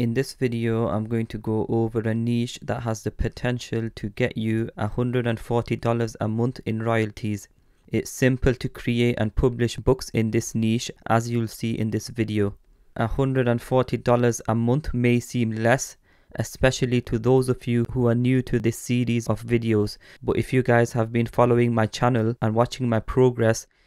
In this video, I'm going to go over a niche that has the potential to get you $140 a month in royalties. It's simple to create and publish books in this niche as you'll see in this video. $140 a month may seem less, especially to those of you who are new to this series of videos. But if you guys have been following my channel and watching my progress,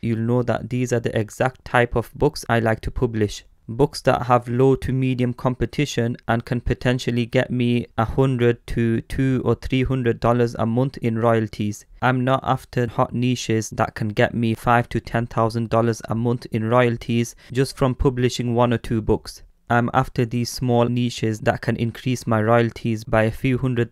you'll know that these are the exact type of books I like to publish books that have low to medium competition and can potentially get me a hundred to two or three hundred dollars a month in royalties. I'm not after hot niches that can get me five to ten thousand dollars a month in royalties just from publishing one or two books. I'm after these small niches that can increase my royalties by a few hundred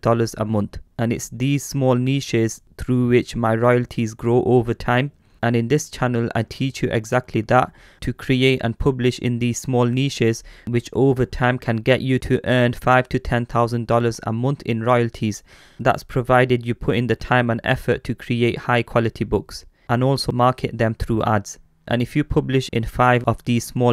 dollars a month. And it's these small niches through which my royalties grow over time and in this channel I teach you exactly that to create and publish in these small niches which over time can get you to earn five to ten thousand dollars a month in royalties that's provided you put in the time and effort to create high quality books and also market them through ads and if you publish in five of these small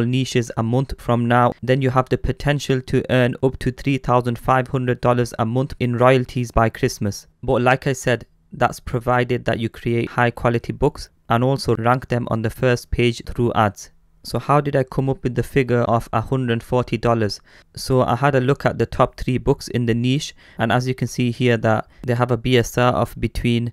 niches a month from now, then you have the potential to earn up to $3,500 a month in royalties by Christmas. But like I said, that's provided that you create high quality books and also rank them on the first page through ads. So how did I come up with the figure of $140? So I had a look at the top three books in the niche and as you can see here that they have a BSR of between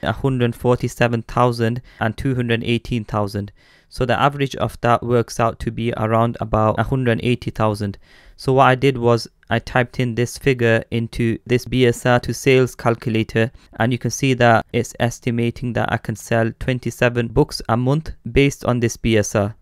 147,000 and 218,000. So the average of that works out to be around about 180,000. So what I did was I typed in this figure into this BSR to sales calculator and you can see that it's estimating that I can sell 27 books a month based on this BSR.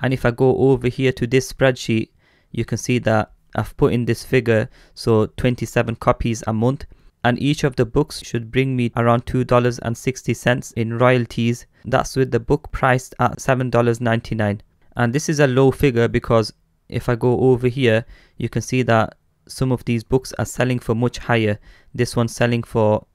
And if I go over here to this spreadsheet, you can see that I've put in this figure, so 27 copies a month and each of the books should bring me around $2.60 in royalties. That's with the book priced at $7.99. And this is a low figure because if I go over here, you can see that some of these books are selling for much higher. This one's selling for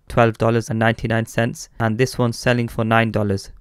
$12.99 and this one's selling for $9.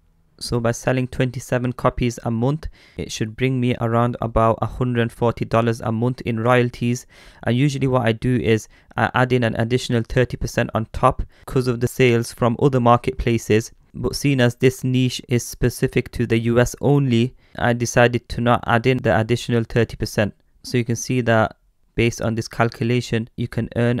So by selling 27 copies a month, it should bring me around about $140 a month in royalties. And usually what I do is I add in an additional 30% on top because of the sales from other marketplaces. But seeing as this niche is specific to the US only, I decided to not add in the additional 30%. So you can see that based on this calculation, you can earn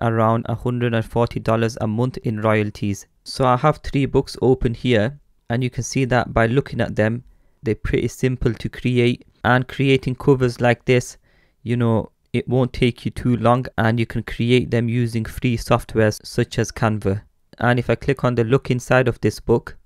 around $140 a month in royalties. So I have three books open here and you can see that by looking at them they're pretty simple to create. And creating covers like this you know it won't take you too long and you can create them using free softwares such as Canva. And if I click on the look inside of this book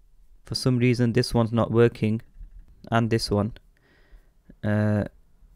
for some reason this one's not working and this one. Uh,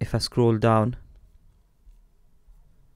if I scroll down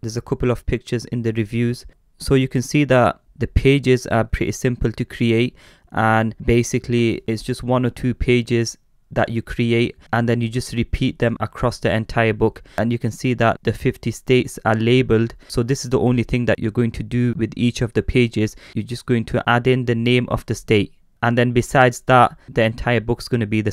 there's a couple of pictures in the reviews. So you can see that the pages are pretty simple to create and basically it's just one or two pages that you create and then you just repeat them across the entire book. And you can see that the 50 states are labeled. So this is the only thing that you're going to do with each of the pages. You're just going to add in the name of the state. And then besides that the entire book's going to be the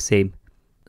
same.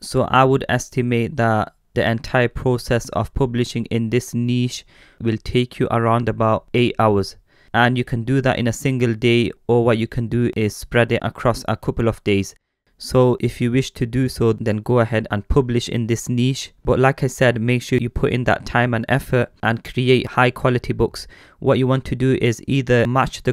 So i would estimate that the entire process of publishing in this niche will take you around about 8 hours. And you can do that in a single day or what you can do is spread it across a couple of days. So if you wish to do so then go ahead and publish in this niche. But like i said make sure you put in that time and effort and create high quality books. What you want to do is either match the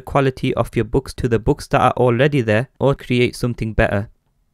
quality of your books to the books that are already there or create something better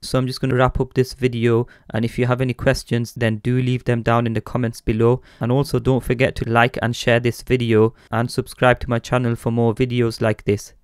so I'm just going to wrap up this video and if you have any questions then do leave them down in the comments below and also don't forget to like and share this video and subscribe to my channel for more videos like this.